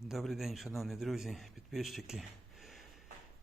Добрий день, шановні друзі, підписчики.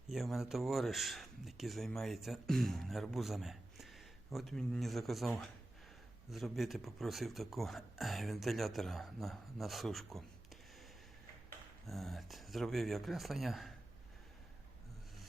Є в мене товариш, який займається гарбузами. От він мені заказав зробити, попросив таку вентилятора на, на сушку. От. Зробив я креслення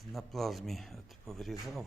на плазмі, от, повирізав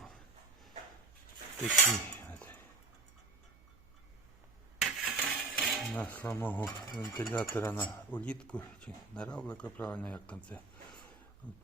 такі. На самого вентилятора на улітку чи на равлика, правильно як там це.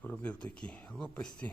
Пробив такі лопасті.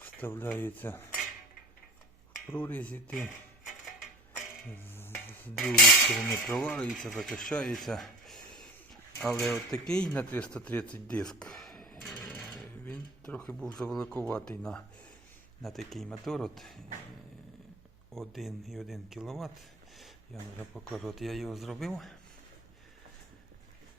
Вставляються в прорізі ті. З- другої сторони проварюються, захищаються. Але от такий на 330 диск, е, він трохи був завеликуватий на, на такий мотор. От, е, 1,1 кВт. Я вже покажу. От я його зробив,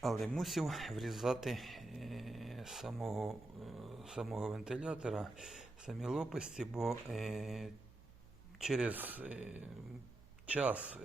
але мусив врізати е, самого, е, самого вентилятора, самі лопасті, бо е, через час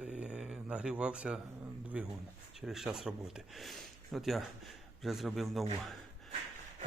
нагрівався двигун, через час роботи. От я вже зробив нову,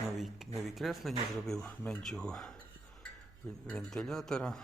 нові, нові креслення, зробив меншого вентилятора.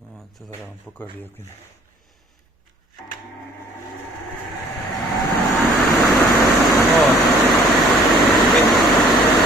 От, зараз вам покажу, як він.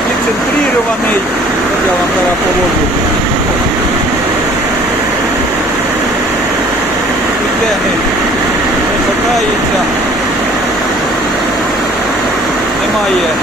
Відцентрірований. Я вам зараз положу. Ніде не, не. Немає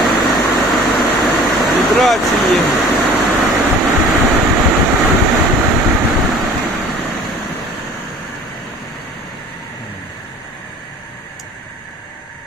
вібрації.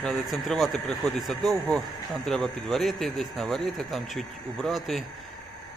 Правда, центрувати приходиться довго, там треба підварити, десь наварити, там чуть убрати,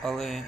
але е,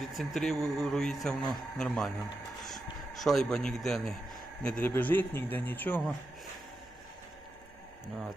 відцентрується воно нормально. Шайба ніде не, не дребежить, ніде нічого. От.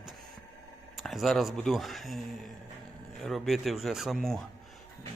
Зараз буду е, робити вже саму, е,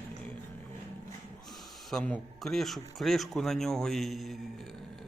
саму кришу, кришку на нього і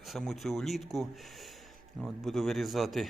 саму цю улітку. От буду вирізати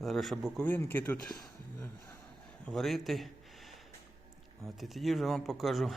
зараз ще боковинки тут варити. От, і тоді вже вам покажу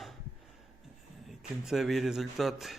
кінцевий результат,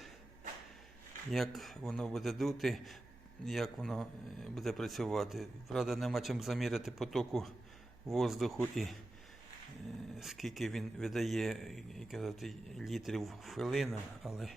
як воно буде дути, як воно е, буде працювати. Правда, нема чим заміряти потоку воздуху і е, скільки він видає літрів в хвилину, але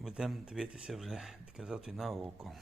будемо дивитися вже казати на око.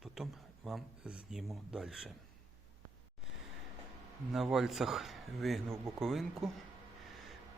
Потім вам зніму далі. На вальцах вигнув боковинку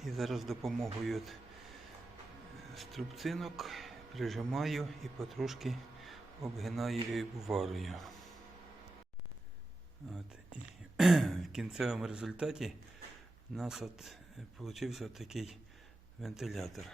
і зараз допомогою струбцинок прижимаю і потрошки обгинаю і варую. От. І в кінцевому результаті у нас от вийшов такий вентилятор.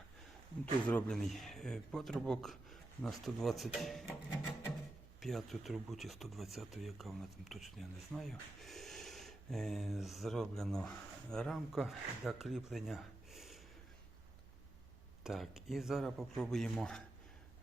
Тут зроблений е, патрубок на 125 трубу чи 120, яка вона там точно я не знаю. Е, Зроблено рамка для кріплення. Так, і зараз попробуємо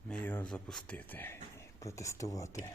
ми його запустити і протестувати.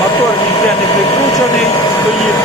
Мотор ніде не прикручений, стоїть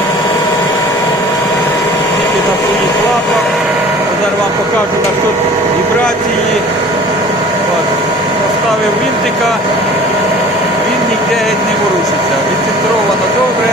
тільки на своїх лапах. Зараз вам покажу так тут вібрації. От. Поставив винтика, він ніде не ворушиться. Відцентровано добре.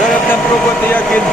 Зараз будемо пробувати, як він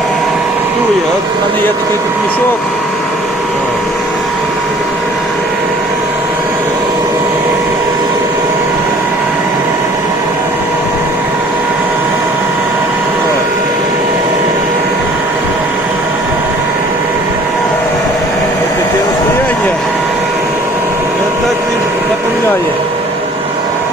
дує. От в мене є такий тут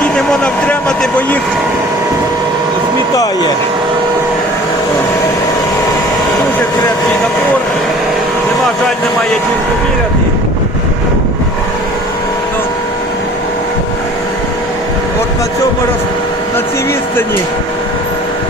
які не можна втримати, бо їх змітає. Дуже крепкий напор. Нема жаль, немає чим поміряти. Ну, от на цьому на цій відстані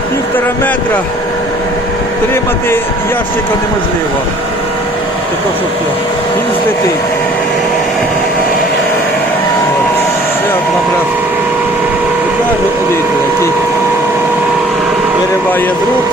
півтора метра тримати ящика неможливо. Тільки що Він злетить. Ще одна брат репортажу, який вириває друг.